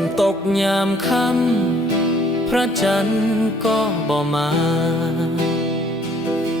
นตกยามค่ำพระจันทร์ก็บ่มา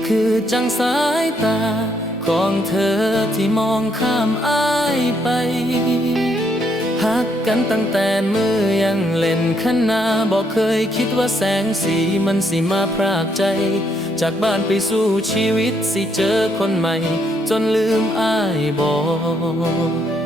คือจังสายตาของเธอที่มองข้ามอ้ายไปหักกันตั้งแต่มือยังเล่นขนาบอกเคยคิดว่าแสงสีมันสิมาพรากใจ จากบ้านไปสู่ชีวิตสิเจอคนใหม่ จนลืมอ้ายบอก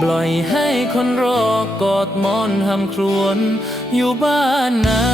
ปล่อยให้คนรอกอดมอนหำครวนอยู่บ้านนา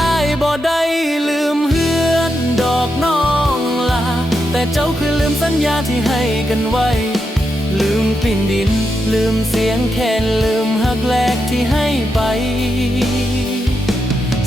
อายบ่ได้ลืมเฮือนดอกน้องลา แต่เจ้าคือลืมสัญญาที่ให้กันไว้ ลืมกลิ่นดิน ลืมเสียงแคนลืมหักแลกที่ให้ไป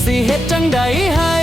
สิเฮ็ดจังใดให้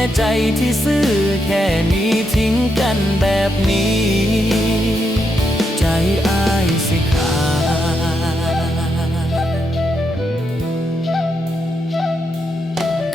แต่ใจที่ซื่อแค่นี้ทิ้งกันแบบนี้ ใจอายสิขา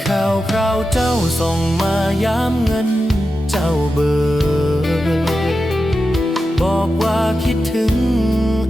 ข่าวคราวเจ้าส่งมาย้ำเงินเจ้าเบอร์บอกว่าคิดถึง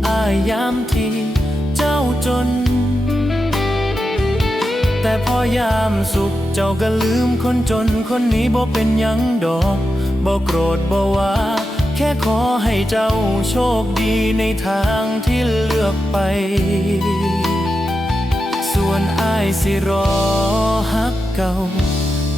อายยามที่เจ้าจน พอยามสุขเจ้าก็ลืมคนจนคนนี้บ่เป็นยังดอกบ่โกรธบ่ว่า แค่ขอให้เจ้าโชคดีในทางที่เลือกไป ส่วนอายสิรอฮักเก่า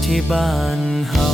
ที่บ้านเฮา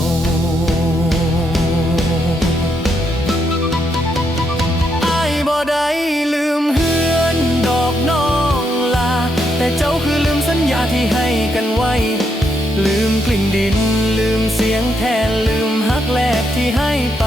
ที่ให้ไป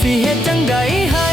สิเหตุจังใดให้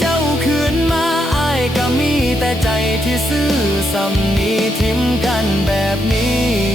เจ้าคืนมาอายก็มีแต่ใจที่ซื่อสำนีทิมกันแบบนี้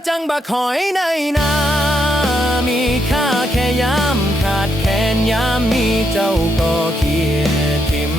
คือจังบักหอยในนา มีค่าแค่ยามขาดแคนยามมีเจ้าก็เขียทิม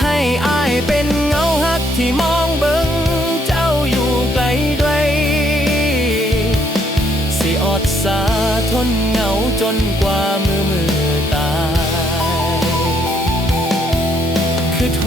ให้อายเป็นเงาฮักที่มองเบิงเจ้าอยู่ไกลด้วยสิอดสาทนเหงาจนกว่ามือมือตาย คือท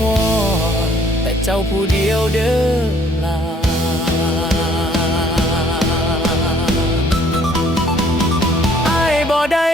ษแต่เจ้าผู้เดียวเด้อลา ไอายบ่ได้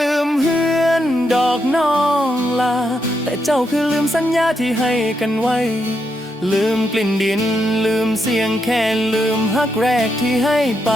ลืมเฮือนดอกน้องลา แต่เจ้าคือลืมสัญญาที่ให้กันไว้ ลืมกลิ่นดิน ลืมเสียงแคนลืมฮักแรกที่ให้ไป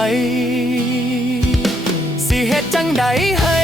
สิเหตุจังใดให้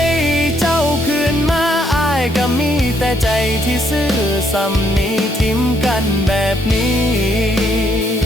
เจ้าคืนมาอายก็มีแต่ใจที่ซื่อสำนีทิมกันแบบนี้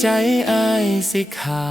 ใจอายสิขา